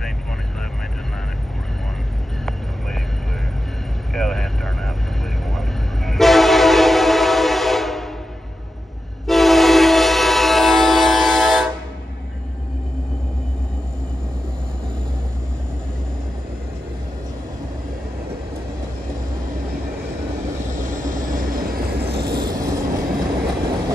times one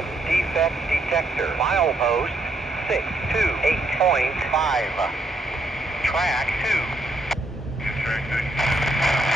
defect detector. Milepost 628.5. Track 2. Track 2.